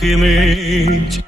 тільки мить.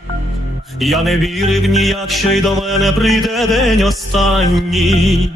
Я не вірив ніяк, що й до мене прийде день останній,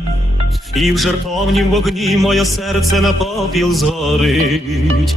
і в жертовнім вогні моє серце на попіл згорить.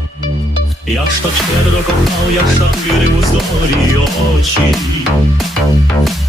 Я ж так щедро кохав, як шахирив у зорі очі,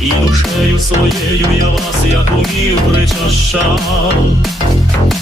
і душею своєю я вас, як умів, причащав,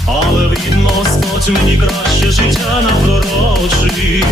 але видно, Господь мені краще життя напророчив,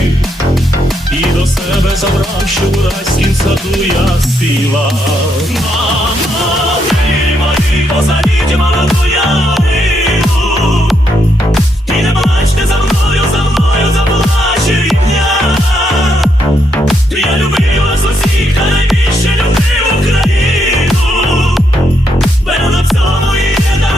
і до себе забрав, що в райськім саду я співав.